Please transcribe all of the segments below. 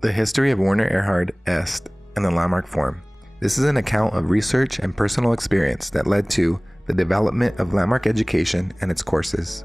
The History of Werner Erhard Est and the Landmark Forum. This is an account of research and personal experience that led to the development of landmark education and its courses.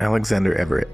Alexander Everett.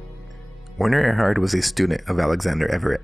Werner Erhard was a student of Alexander Everett.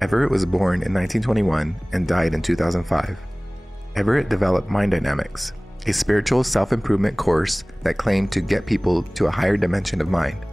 Everett was born in 1921 and died in 2005. Everett developed Mind Dynamics, a spiritual self improvement course that claimed to get people to a higher dimension of mind.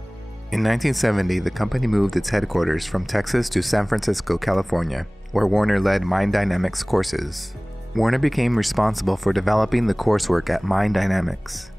In 1970, the company moved its headquarters from Texas to San Francisco, California, where Werner led Mind Dynamics courses. Werner became responsible for developing the coursework at Mind Dynamics.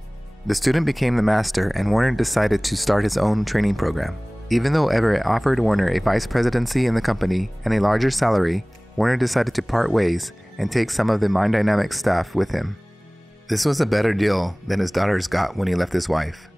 The student became the master, and Werner decided to start his own training program. Even though Everett offered Werner a vice presidency in the company and a larger salary, Werner decided to part ways and take some of the Mind Dynamics staff with him. This was a better deal than his daughters got when he left his wife.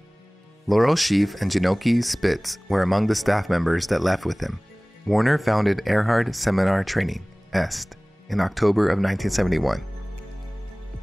Laurel Scheaf and Janoki Spitz were among the staff members that left with him. Werner founded Erhard Seminar Training, EST, in October of 1971.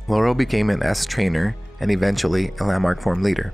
Laurel became an EST trainer and eventually a Landmark Forum leader.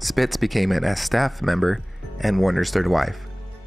Spitz became an EST staff member and Werner's third wife.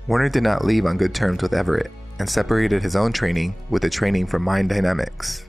Werner did not leave on good terms with Everett and separated his own training with the training from Mind Dynamics.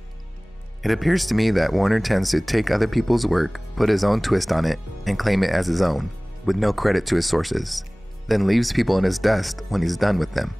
It appears to me that Werner tends to take other people's work, put his own twist on it, and claim it as his own, with no credit to his sources, then leaves people in his dust when he's done with them.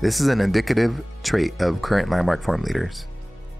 This is an indicative trait of current Landmark Forum leaders.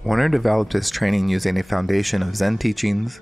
Werner developed his training using a foundation of Zen teachings,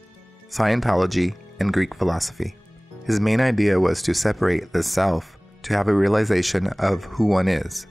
Scientology, and Greek philosophy. His main idea was to separate the self to have a realization of who one is.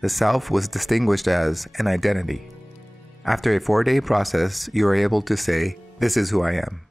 The self was distinguished as an identity, after a four day process, you are able to say, This is who I am.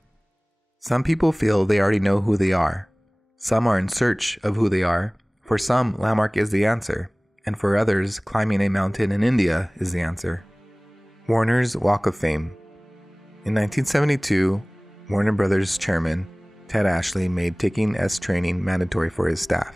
Some people feel they already know who they are. Some are in search of who they are. For some, Landmark is the answer, and for others, climbing a mountain in India is the answer. Werner's Walk of Fame. In 1972, Warner Brothers chairman Ted Ashley made taking EST training mandatory for his staff.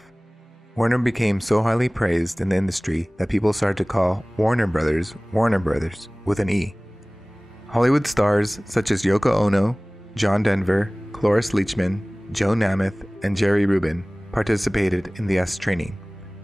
Werner became so highly praised in the industry that people started to call Warner Brothers Werner Brothers with an E. Hollywood stars such as Yoko Ono, John Denver, Cloris Leachman, Joe Namath, and Jerry Rubin participated in the EST training.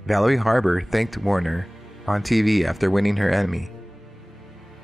Valerie Harper thanked Werner on TV after winning her Emmy.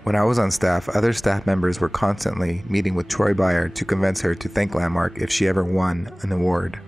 When I was on staff, other staff members were constantly meeting with Troy Beyer to convince her to thank Landmark if she ever won an award.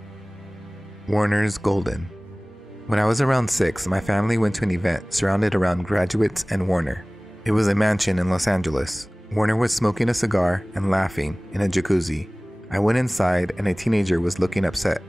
Werner's Golden when I was around six, my family went to an event surrounded around graduates and Werner. It was a mansion in Los Angeles. Werner was smoking a cigar and laughing in a jacuzzi. I went inside and a teenager was looking upset.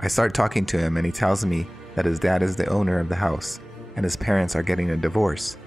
I start talking to him and he tells me that his dad is the owner of the house and his parents are getting a divorce.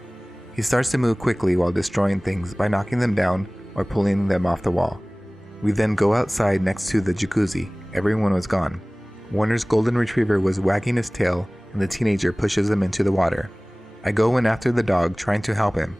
He starts to move quickly while destroying things by knocking them down or pulling them off the wall. We then go outside next to the jacuzzi. Everyone was gone. Werner's golden retriever was wagging his tail, and the teenager pushes him into the water. I go in after the dog, trying to help him.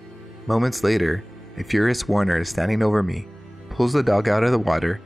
Moments later, a furious Werner is standing over me, pulls the dog out of the water,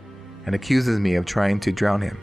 and accuses me of trying to drown him.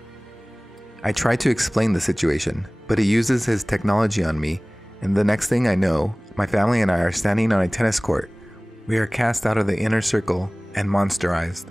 I try to explain the situation, but he uses his technology on me, and the next thing I know, my family and I are standing on a tennis court. We are cast out of the inner circle and monsterized.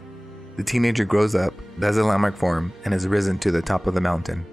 The teenager grows up, does a landmark forum, and is risen to the top of the mountain.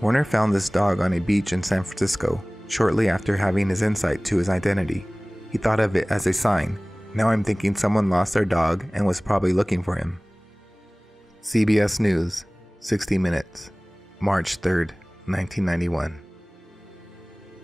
Werner found this dog on a beach in San Francisco shortly after having his insight to his identity. He thought of it as a sign. Now I'm thinking someone lost their dog and was probably looking for him. CBS News, 60 Minutes, March 3rd, 1991.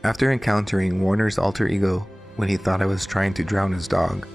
After encountering Werner's alter ego when he thought I was trying to drown his dog,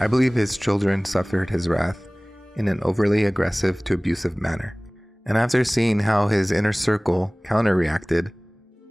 I believe his children suffered his wrath in an overly aggressive to abusive manner. And after seeing how his inner circle counterreacted,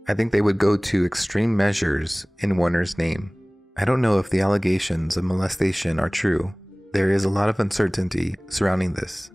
I think they would go to extreme measures in Werner's name. I don't know if the allegations of molestation are true. There is a lot of uncertainty surrounding this.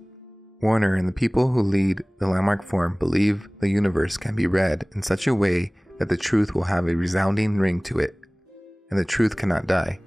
Werner and the people who lead the Landmark Forum believe the universe can be read in such a way that the truth will have a resounding ring to it, and the truth cannot die.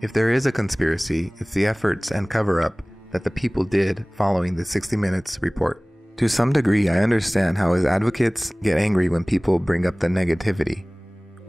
If there is a conspiracy, it's the efforts and cover up that the people did following the 60 Minutes report. To some degree, I understand how his advocates get angry when people bring up the negativity.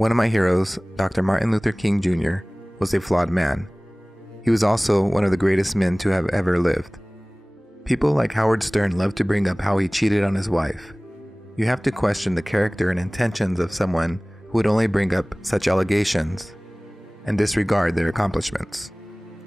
One of my heroes, Dr. Martin Luther King Jr., was a flawed man. He was also one of the greatest men to have ever lived. People like Howard Stern love to bring up how he cheated on his wife. You have to question the character and intentions of someone who would only bring up such allegations and disregard their accomplishments.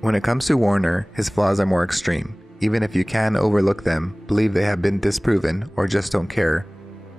When it comes to Werner, his flaws are more extreme. Even if you can overlook them, believe they have been disproven, or just don't care,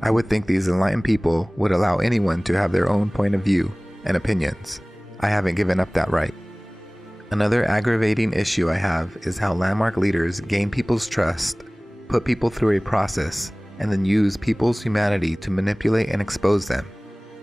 I would think these enlightened people would allow anyone to have their own point of view and opinions. I haven't given up that right. Another aggravating issue I have is how landmark leaders gain people's trust, put people through a process, and then use people's humanity to manipulate and expose them.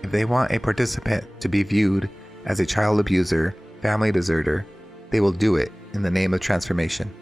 If they want a participant to be viewed as a child abuser, family deserter, they will do it in the name of transformation.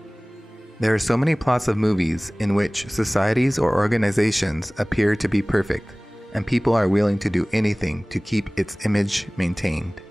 There are so many plots of movies in which societies or organizations appear to be perfect, and people are willing to do anything to keep its image maintained.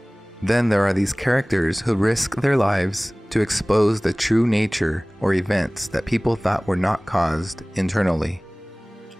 Then there are these characters who risk their lives to expose the true nature or events that people thought were not caused internally.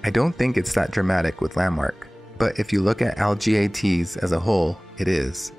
I don't think it's that dramatic with Landmark, but if you look at LGATs as a whole, it is.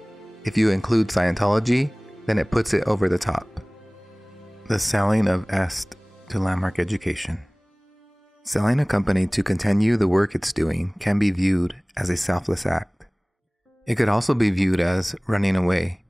If you include Scientology, then it puts it over the top. The selling of EST to Landmark Education. Selling a company to continue the work it's doing can be viewed as a selfless act. It could also be viewed as running away.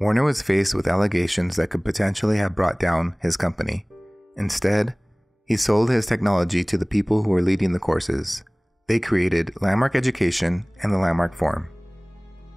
Werner was faced with allegations that could potentially have brought down his company. Instead, he sold his technology to the people who were leading the courses. They created Landmark Education and the Landmark Forum.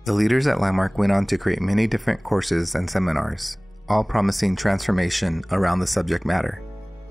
The leaders at Landmark went on to create many different courses and seminars, all promising transformation around the subject matter.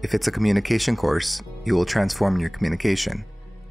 If it's a communication course, you will transform your communication.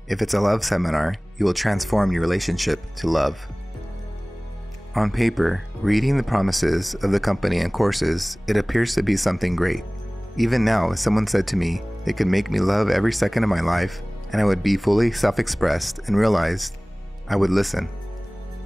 If it's a love seminar, you will transform your relationship to love. On paper, reading the promises of the company and courses, it appears to be something great. Even now, if someone said to me they could make me love every second of my life and I would be fully self expressed and realized, I would listen.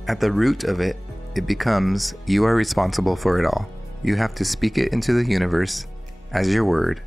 At the root of it, it becomes you are responsible for it all. You have to speak it into the universe as your word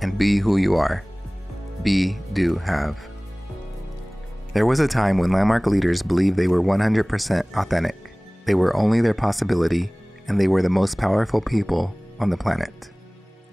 and be who you are. Be, do, have. There was a time when landmark leaders believed they were 100% authentic. They were only their possibility and they were the most powerful people on the planet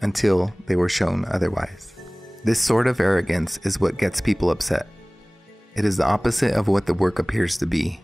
until they were shown otherwise. This sort of arrogance is what gets people upset. It is the opposite of what the work appears to be.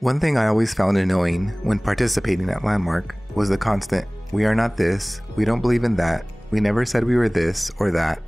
One thing I always found annoying when participating at Landmark was the constant, we are not this, we don't believe in that, we never said we were this or that,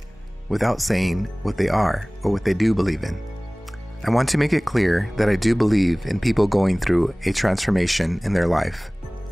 without saying what they are or what they do believe in. I want to make it clear that I do believe in people going through a transformation in their life.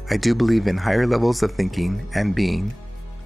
I do believe in higher levels of thinking and being.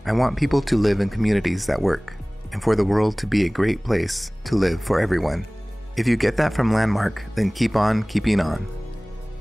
I want people to live in communities that work, and for the world to be a great place to live for everyone. If you get that from Landmark, then keep on keeping on.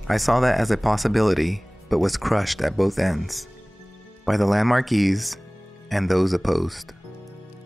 I saw that as a possibility, but was crushed at both ends by the landmarkees and those opposed.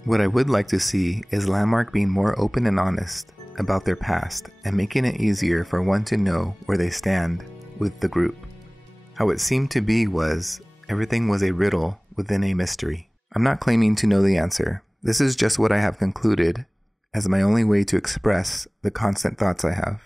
What I would like to see is Landmark being more open and honest about their past and making it easier for one to know where they stand with the group. How it seemed to be was everything was a riddle within a mystery. I'm not claiming to know the answer. This is just what I have concluded as my only way to express the constant thoughts I have.